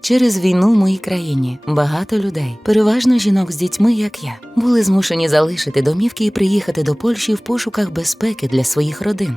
Через війну в моїй країні багато людей, переважно жінок з дітьми, як я, були змушені залишити домівки і приїхати до Польщі в пошуках безпеки для своїх родин.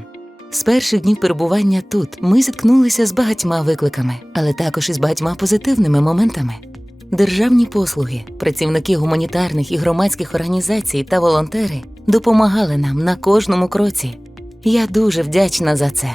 З перших днів перебування тут ми зіткнулися з багатьма викликами, але також і з багатьма позитивними моментами. Державні послуги, працівники гуманітарних і громадських організацій та волонтери допомагали нам на кожному кроці. Я дуже вдячна за це.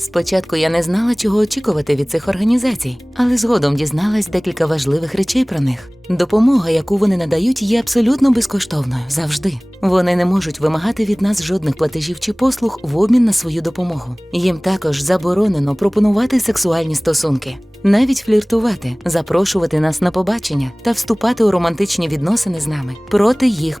Спочатку я не знала, чого очікувати від цих організацій, але згодом дізналась декілька важливих речей про них. Допомога, яку вони надають, є абсолютно безкоштовною завжди. Вони не можуть вимагати від нас жодних платежів чи послуг в обмін на свою допомогу. Їм також заборонено пропонувати сексуальні стосунки, навіть фліртувати, запрошувати нас на побачення та вступати у романтичні відносини з нами проти їх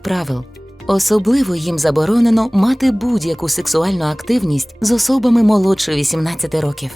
правил. Особливо їм заборонено мати будь-яку сексуальну активність з особами молодше 18 років.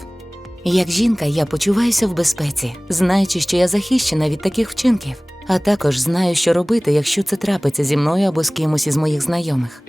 Як жінка, я почуваюся в безпеці, знаючи, що я захищена від таких вчинків, а також знаю, що робити, якщо це трапиться зі мною або з кимось із моїх знайомих.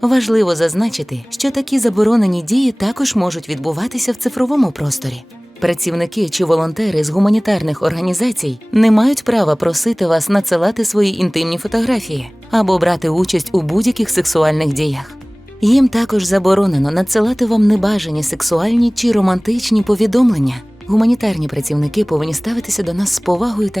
Важливо зазначити, що такі заборонені дії також можуть відбуватися в цифровому просторі. Працівники чи волонтери з гуманітарних організацій не мають права просити вас надсилати свої інтимні фотографії або брати участь у будь-яких сексуальних діях. Їм також заборонено надсилати вам небажані сексуальні чи романтичні повідомлення. Гуманітарні працівники повинні ставитися до нас з повагою та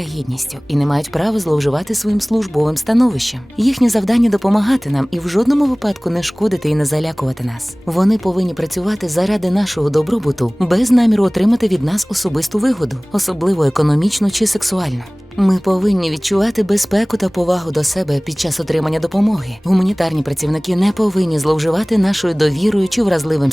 гідністю і не мають права зловживати своїм службовим становищем. Їхнє завдання допомагати нам і в жодному випадку не шкодити і не залякувати нас. Вони повинні працювати заради нашого добробуту без наміру отримати від нас особисту вигоду, особливо економічну чи сексуальну. Ми повинні відчувати безпеку та повагу до себе під час отримання допомоги. Гуманітарні працівники не повинні зловживати нашою довірою чи вразливим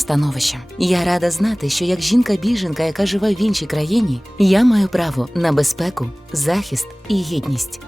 становищем. Я рада знати, що як жінка-біженка, яка живе в іншій країні, я маю право на безпеку, захист і гідність.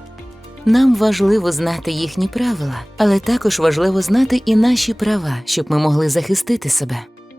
Нам важливо знати їхні правила, але також важливо знати і наші права, щоб ми могли захистити себе.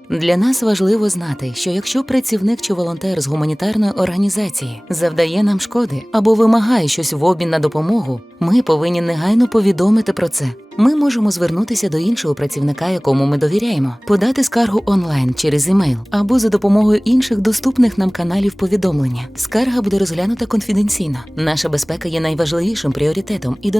Для нас важливо знати, що якщо працівник чи волонтер з гуманітарної організації завдає нам шкоди або вимагає щось в обмін на допомогу, ми повинні негайно повідомити про це. Ми можемо звернутися до іншого працівника, якому ми довіряємо, подати скаргу онлайн через імейл або за допомогою інших доступних нам каналів повідомлення. Скарга буде розглянута конфіденційно. Наша безпека є найважливішим пріоритетом, і до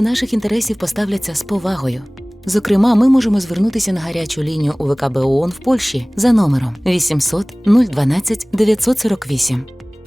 наших інтересів поставляться з повагою. Зокрема, ми можемо звернутися на гарячу лінію УВКБ ООН в Польщі за номером 800 012 948.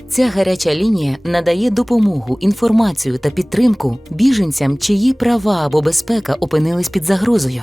Ця гаряча лінія надає допомогу, інформацію та підтримку біженцям, чиї права або безпека опинились під загрозою.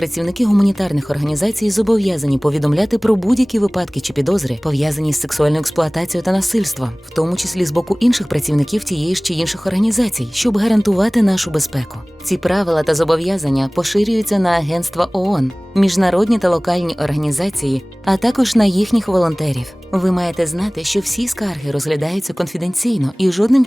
Працівники гуманітарних організацій зобов'язані повідомляти про будь-які випадки чи підозри, пов'язані з сексуальною експлуатацією та насильством, в тому числі з боку інших працівників тієї ж чи інших організацій, щоб гарантувати нашу безпеку. Ці правила та зобов'язання поширюються на агентства ООН, міжнародні та локальні організації, а також на їхніх волонтерів. Ви маєте знати, що всі скарги розглядаються конфіденційно і жодним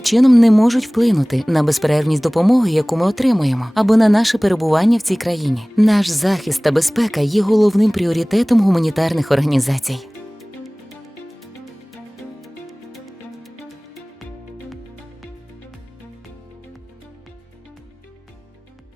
чином не можуть вплинути на безперервність допомоги, яку ми отримуємо, або на наше перебування в цій країні. Наш захист та безпека є головним пріоритетом гуманітарних організацій.